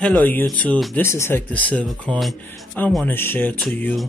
Hello YouTube, this is Hector Silvercoin. I want to share to you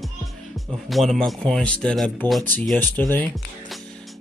one of my coins that I bought yesterday.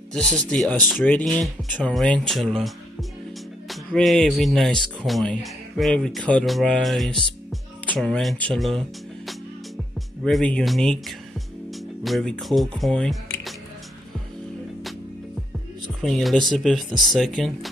This is the Australian Tarantula. Very nice coin. Very colorized Tarantula. Very unique. Very cool coin. It's Queen Elizabeth II.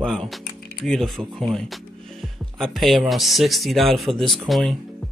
Wow, beautiful coin. I pay around sixty dollars for this coin.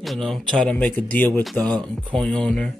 You know, try to make a deal with the coin owner,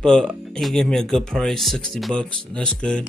but he gave me a good price, sixty bucks. That's good.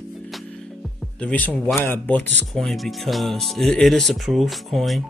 The reason why I bought this coin because it, it is a proof coin.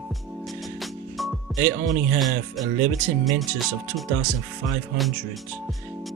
It only have a limited mintage of 2,500,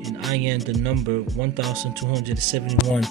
and I am the number 1,271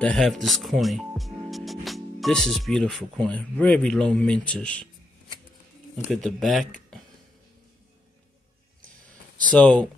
that have this coin. This is beautiful coin. Very low mintage. Look at the back. So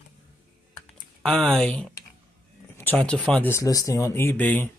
I tried to find this listing on eBay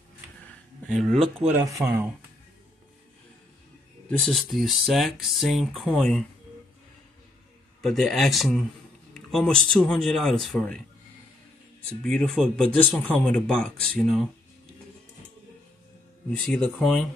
and look what I found. This is the exact same coin but they're asking almost $200 for it. It's a beautiful, but this one come with a box, you know. You see the coin?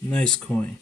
Nice coin.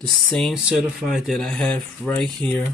The same certified that I have right here.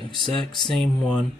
Exact same one.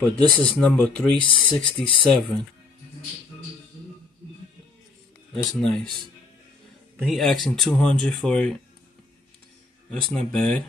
But this is number 367. That's nice. But he asking 200 for it. That's not bad.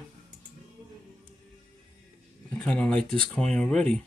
I kind of like this coin already.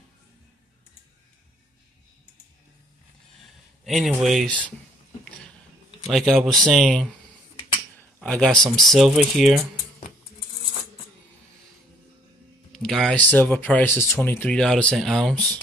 Anyways, like I was saying, I got some silver here. Guys, silver price is $23 an ounce.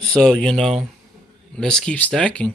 So, you know, let's keep stacking.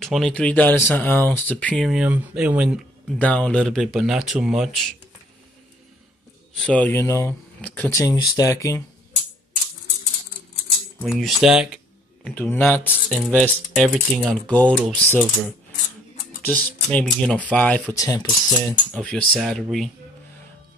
$23 an ounce. The premium, it went down a little bit, but not too much. So, you know, continue stacking when you stack, do not invest everything on gold or silver. Just maybe, you know, 5 or 10% of your salary.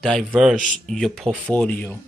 Diverse your portfolio.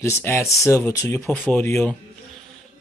Just add silver to your portfolio,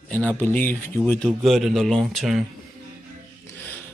and I believe you will do good in the long term.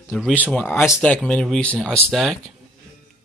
The reason why I stack many reasons I stack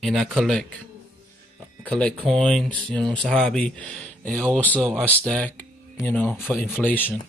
and I collect. Collect coins, you know, it's a hobby. And also I stack you know, for inflation.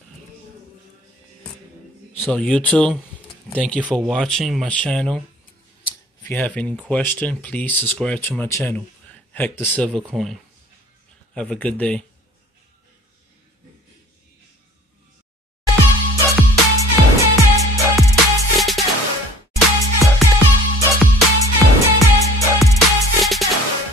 So YouTube, thank you for watching my channel. If you have any question, please subscribe to my channel, Hector Silvercoin. Have a good day.